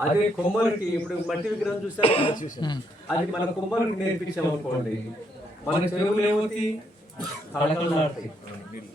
అదే కుమ్మరికి ఇప్పుడు మట్టి విగ్రహం చూసారు? అది మన కుమ్మరికి నేర్పించాం అనుకోండి. మన చెరువులు ఏమవుతాయి?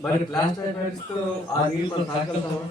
మరి ప్లాస్టర్ ఆఫ్తో ఆ నీళ్ళు మనం తాగలుగుతామా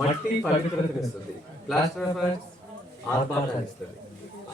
మట్టి పవిత్రతను ఇస్తుంది ప్లాస్టర్ ఆఫ్ ప్యారిస్ ఆత్మాన్ని ఇస్తుంది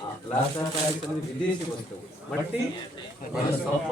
ఆ ప్లాస్టర్ ఆఫ్ ప్యారిస్ అనేది విదేశీ వస్తువు. మట్టి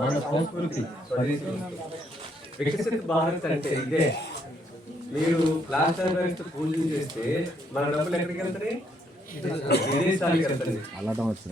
మన సంస్కృతి స్వదేశీ వస్తువు. వికసిత భారత్ అంటే ఇదే. మీరు ప్లాస్టర్ ఆఫ్ ప్యారిస్తో పూజలు చేస్తే మన డబ్బులు ఎక్కడికి వెళ్తాయి? విదేశాలకు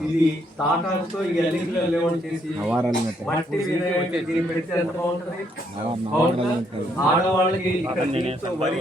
ఇది తాటాకుతో ఈ అల్లికలు లేవని చేసి నవారాలు మెట్ట మట్టి వినాయకుడికి దీన్ని పెడితే ఎంత బాగుంటది? నవారు బాగుంటుందా? నవారాలు మెట్ట ఆడవాళ్ళకి ఇక్కడ దీంతో వరి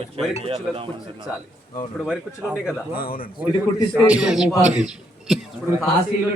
కుట్టించాలి ఇప్పుడు వరి కుచ్చులు ఉన్నాయి కదా? ఇది కుట్టిస్తే ఇది ఉపాధి. ఇప్పుడు కాశీలో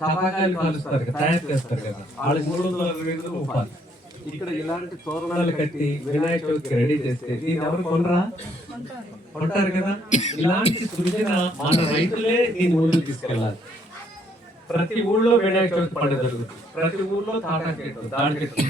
టపాకాయలు కాలుస్తారు తయారు చేస్తారు కదా. వాళ్ళకి మూడు వందల ఉపాధి. ఇక్కడ ఇలాంటి తోరణాలు కట్టి వినాయక చవితికి రెడీ చేస్తే దీన్ని ఎవరు కొనరా? కొంటారు కదా. ఇలాంటి సృజన మన రైతులే దీన్ని ముందుకు తీసుకెళ్ళాలి. ప్రతి ఊళ్ళో వినాయక చవితి పండుగ జరుగుతుంది. ప్రతి ఊళ్ళో తాటాకేటు దాడికెట్టు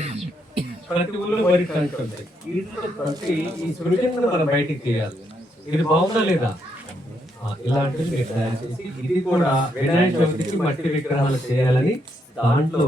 ప్రతి ఊళ్ళో వరి కంకి ఉంటాయి. వీటిలో ప్రతి ఈ సృజనను మనం బయటికి తీయాలి. ఇది బాగుందా లేదా? ఇలాంటివి మీరు తయారు చేసి ఇది కూడా వినాయక చవితికి మట్టి విగ్రహాలు చేయాలని దాంట్లో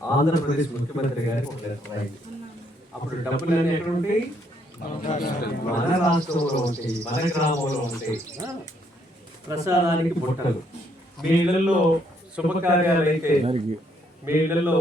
ఆంధ్రప్రదేశ్ ముఖ్యమంత్రి గారికి ఒక లెటర్ రాయండి. అప్పుడు డబ్బులన్నీ ఎక్కడ ఉంటాయి మన రాష్ట్రంలో ఉంటాయి మన గ్రామంలో ఉంటాయి. ప్రసాదానికి బుట్టలు. మీ ఇళ్ళల్లో శుభకార్యాలు అయితే మీ ఇళ్ళల్లో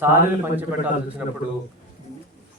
సారీలు పంచిపెట్టాల్సి వచ్చినప్పుడు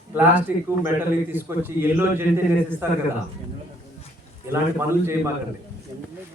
ప్లాస్టిక్ మెటల్ తీసుకొచ్చి ఎల్లో జంతి నేసిస్తారు కదా. ఇలాంటి పనులు చేయమాకండి.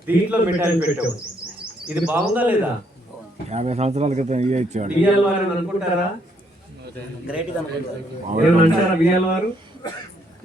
దీంట్లో మిఠాయిలు పెట్టాము ఇది బాగుందా లేదా? యాభై సంవత్సరాల క్రితం ఇవే ఇచ్చేవాడు. అనుకుంటారా? వారు?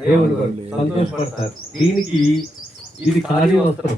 ఏమనుకోండి? సంతోషపడతారు. దీనికి ఇది ఖాళీ వస్త్రం.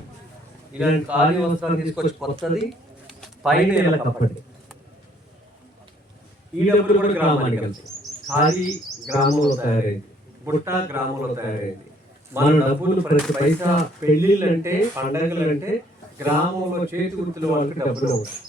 ఇలాంటి ఖాళీ వస్త్రాలు తీసుకొచ్చి కొత్తది పైన ఇలా కప్పండి ఈ డబ్బులు కూడా గ్రామానికి వెళ్తాయి ఖాళీ గ్రామంలో తయారైంది. బుట్ట గ్రామంలో తయారైంది. మన డబ్బులు ప్రతి పైసా పెళ్ళిళ్ళు అంటే పండగలు అంటే గ్రామంలో చేతి గుర్తుల వాళ్ళకి డబ్బులు అవుతాయి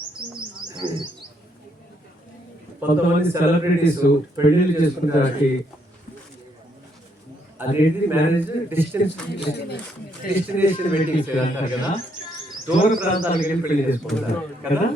కొంతమంది సెలబ్రిటీస్ పెళ్ళిళ్ళు చేసుకుంటానికి అదేంటి మ్యారేజ్? డిస్టెన్స్ డెస్టినేషన్ వెడ్డింగ్స్ అంటారు కదా. దూర ప్రాంతాలకు వెళ్ళి పెళ్ళి చేసుకుంటారు. కదా?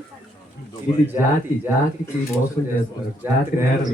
ఇది జాతి జాతికి మోసం చేస్తారు జాతి నేరం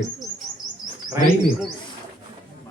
క్రైమ్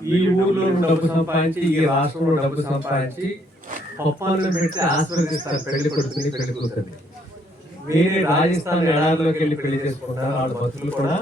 ఈ ఊర్లో డబ్బు సంపాదించి ఈ రాష్ట్రంలో డబ్బు సంపాదించి పప్పాలను పెడితే ఆశీర్వదిస్తారు. పెళ్ళి కొడుతుంది పెళ్ళి కూతుంది వేరే రాజస్థాన్ ఎడారిలోకి వెళ్ళి పెళ్ళి చేసుకుంటారు. వాళ్ళ బతుకులు కూడా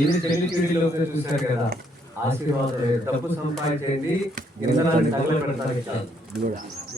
ఎన్ని పెళ్ళి అవుతాయో చూశారు కదా. ఆశీర్వాదం. డబ్బు సంపాదించేది ఇంధనాన్ని తగలబెడతానికి కాదు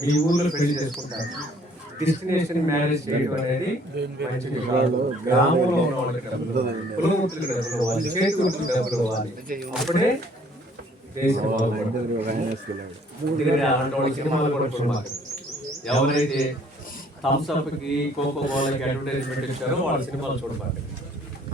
మీ ఊర్లో పెళ్ళి చేసుకుంటారు. డెస్టినేషన్ మ్యారేజ్ చేయడం అనేది మంచిది కాదు. గ్రామంలో ఉన్న వాళ్ళకి డబ్బులు కులవృత్తులకు డబ్బులు ఇవ్వాలి చేతులకు డబ్బులు ఇవ్వాలి అప్పుడే దేశం బాగుపడుతుంది. ఎందుకంటే అలాంటి వాళ్ళ సినిమాలు కూడా చూడాలి ఎవరైతే థమ్స్ అప్కి కోకో కోలాకి అడ్వర్టైజ్మెంట్ ఇచ్చారో వాళ్ళ సినిమాలు చూడబాలి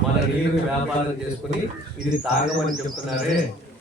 మన నీరు వ్యాపారం చేసుకుని ఇది తాగమని చెప్తున్నారే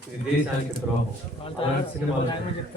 ఇది దేశానికి ద్రోహం. అలాంటి సినిమాలు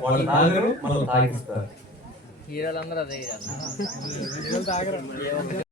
వాళ్ళు తాగరు మనం తాగిస్తారు హీరోలందరూ అదే.